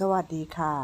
สวัสดีค่ะ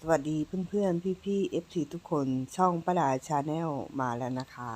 สวัสดีเพื่อนๆ พี่ๆ FC ทุกคนช่องประดาชาแนลมาแล้วนะคะ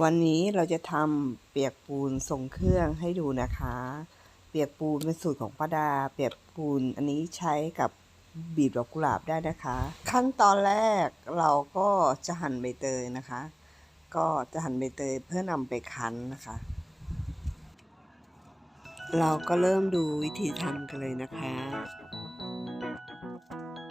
วันนี้เราจะทำเปียกปูนทรงเครื่องให้ดูนะคะ เปียกปูนเป็นสูตรของป้าดา เปียกปูนอันนี้ใช้กับบีบดอกกุหลาบได้นะคะ ขั้นตอนแรกเราก็จะหั่นใบเตยนะคะ ก็จะหั่นใบเตยเพื่อนำไปคั้นนะคะ เราก็เริ่มดูวิธีทำกันเลยนะคะ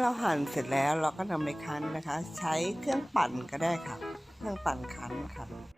เราหั่นเสร็จแล้วเราก็นำไปคั้นนะคะ ใช้เครื่องปั่นก็ได้ค่ะ เครื่องปั่นคั้นค่ะ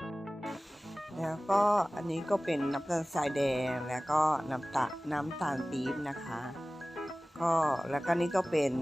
แล้วก็อันนี้ก็เป็นน้ำตาลทรายแดงแล้วก็น้ำตาลน้ำตาลปี๊บนะคะ ก็แล้วก็นี่ก็เป็น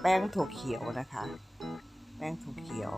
แป้งถั่วเขียวนะคะ แป้งถั่วเขียว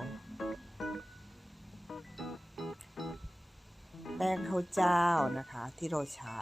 แป้งข้าวเจ้านะคะที่เราใช้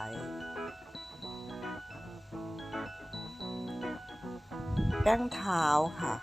แป้งเท้าค่ะ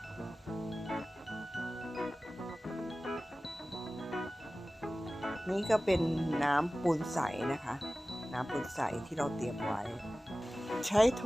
นี่ก็เป็นน้ำปูนใสนะคะ น้ำปูนใสที่เราเตรียมไว้ ใช้โถ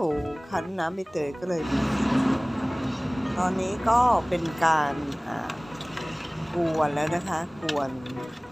คั้นน้ำใบเตยก็เลยมีตอนนี้ก็เป็นการกวนแล้วนะคะกวน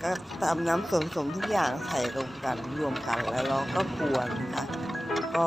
ก็ตามน้ำส่วนผสมทุกอย่างใส่ลงกันรวมกันแล้วเราก็กวนนะคะก็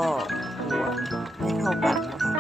กวนให้เข้ากันนะคะ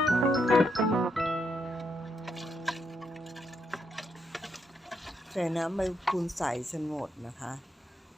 ใส่น้ำใบคูณใส่จนหมดนะคะ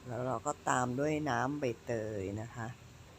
แล้วเราก็ตามด้วยน้ำใบเตยนะคะ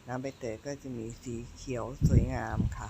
น้ำใบเตยก็จะมีสีเขียวสวยงามค่ะ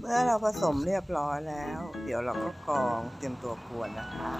เมื่อเราผสมเรียบร้อยแล้ว เดี๋ยวเราก็กรองเตรียมตัวกวนนะคะ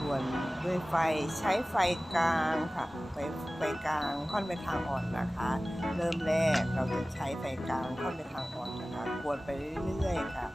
กวนด้วยไฟใช้ไฟกลางค่ะไฟไฟกลางค่อนไปทางอ่อนนะคะ เริ่มแรกเราจะใช้ไฟกลางค่อนไปทางอ่อนนะคะกวนไปเรื่อยๆค่ะ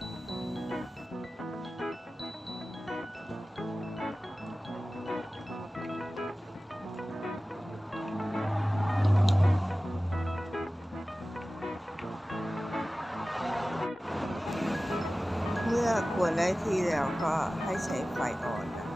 กวนได้ที่แล้วก็ให้ใช้ไฟอ่อนนะ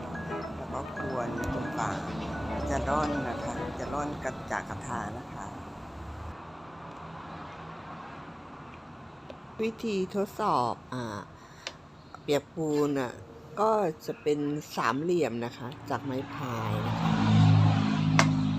แล้วก็กวนจนกว่าจะร่อนนะคะ จะร่อนกระจากกระทานะคะ วิธีทดสอบอ่าเปียกปูนอะก็จะเป็นสามเหลี่ยมนะคะ จากไม้พายนะคะ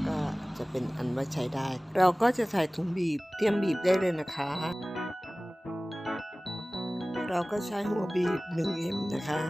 ก็จะเป็นอันว่าใช้ได้ เราก็จะใส่ถุงบีบเตรียมบีบได้เลยนะคะ เราก็ใช้หัวบีบ 1M นะคะ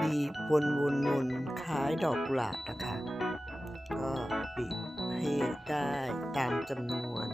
บีบวนวนวนคล้ายดอกกุหลาบนะคะ ก็บีบให้ได้ตามจำนวน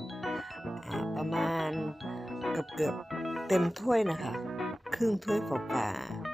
ประมาณเกือบเกือบเต็มถ้วยนะคะ ครึ่งถ้วยฝ่าๆ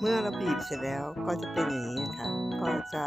เมื่อเราบีบเสร็จแล้วก็จะเป็นอย่างนี้นะคะก็จะ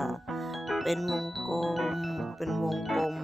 เป็นวงกลม เป็นวงกลม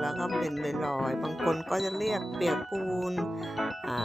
แล้วก็เป็นรอยๆ บางคนก็จะเรียกเปียกปูน อ่า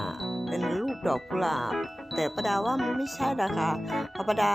เป็นรูปดอกกุหลาบ แต่ประดาว่ามันไม่ใช่นะคะเพราะประดา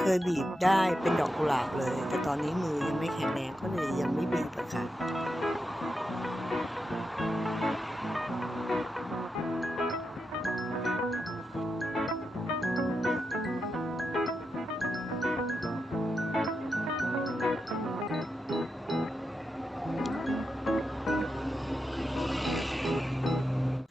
เคยบีบได้เป็นดอกกุหลาบเลย แต่ตอนนี้มือยังไม่แข็งแรงก็เลยยังไม่บีบอะค่ะ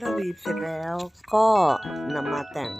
เมื่อเราบีบเสร็จแล้วก็นำมาแต่ง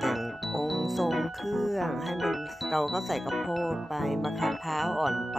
แต่งองค์ทรงเครื่องให้มันเราก็ใส่กระโพดไปมะขามพร้าวอ่อนไป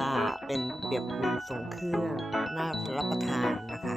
อ่าเป็นเปียกปูนทรงเครื่องน่ารับประทานนะคะ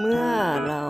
เมื่อเรา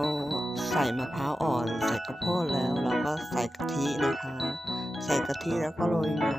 ใส่มะพร้าวอ่อน ใส่ข้าวโพดแล้ว เราก็ใส่กะทินะคะ ใส่กะทิแล้วก็โรยงา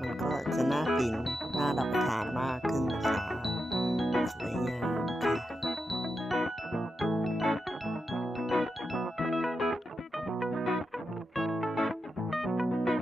มันก็จะน่ากินน่ารับประทานมากขึ้นนะคะสวยงามค่ะ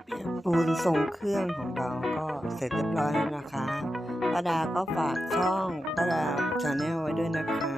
เปียกปูนทรงเครื่องของเราก็เสร็จเรียบร้อยแล้วนะคะป้าดาก็ฝากช่องป้าดาชาแนลไว้ด้วยนะคะ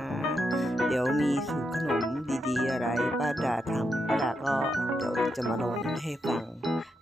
เดี๋ยวมีสูตรขนมดีๆอะไรป้าดาทำป้าดาก็เดี๋ยวจะมาลงให้ฟัง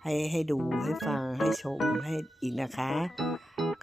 ให้ให้ดูให้ฟังให้ชมให้อีกนะคะ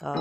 ก็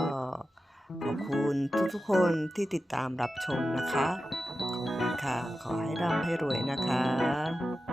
ขอบคุณทุกๆคนที่ติดตามรับชมนะคะ ขอบคุณค่ะ ขอให้ร่ำให้รวยนะคะ